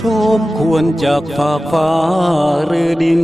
ชมควรจากฝากฟ้าเรือดิน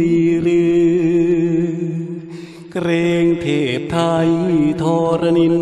ดีหรือเกรงเทพไทยทรนิน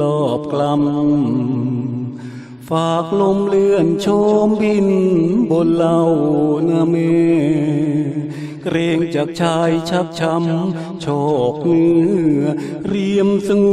ลอบกลำฝากลมเลื่อนโชมบินบนเหล่านาเมเกรงจากชายชักช้ำโชคเนื้อเรียมสง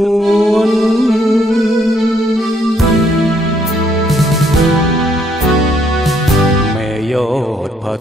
วน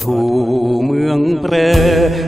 ทูเมืองแปร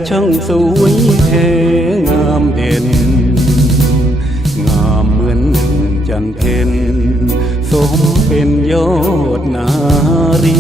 ช่างสวยแท้งามเด่น งามเหมือนจันเพ็ญสมเป็นยอดนารี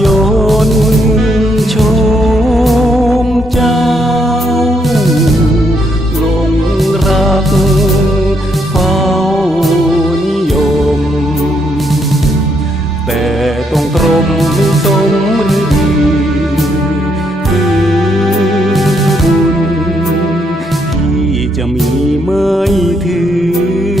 ถึง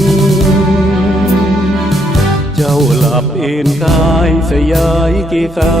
เจ้าหลับเอ็นกายสยายเกษา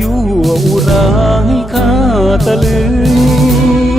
ยั่วอุราให้ข้าตะลึง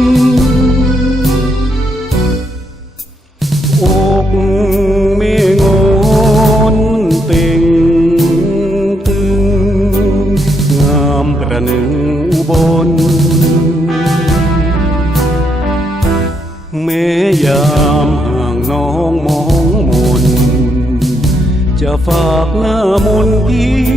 ฝากหน้ามนต์พี่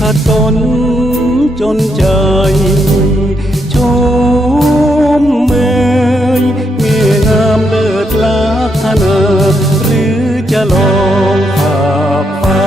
ขัดสนจนใจชมเมยเมีงามเลิศลักษณะหรือจะลองฝากฟ้า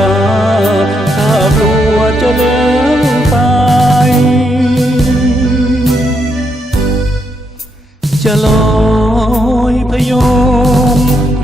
ถ้ากลัวจะเลี้ยงไป จะลอยพยม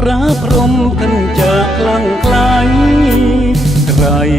ระพรมท่านจะคลั่งไกล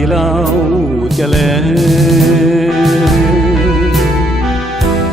เล่าจะแล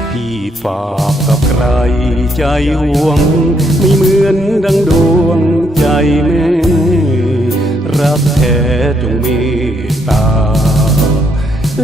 พี่ฝากกับใครใจห่วง ไม่เหมือนดังดวงใจแม่รักแท้จงเมตตาเอ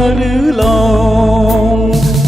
อหรือลอง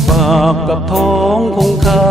ฝากกับท้องคงคา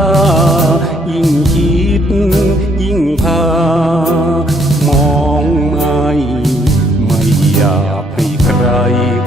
ยิ่งชีตยิ่งผา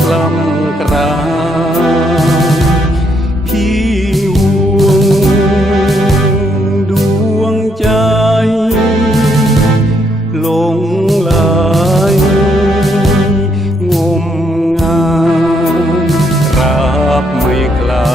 กล้ำกรางพี่ห่วงดวงใจ หลงไหลงมงายรับไม่กลา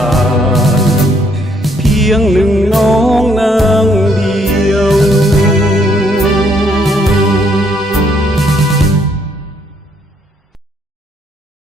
เพียงหนึ่ง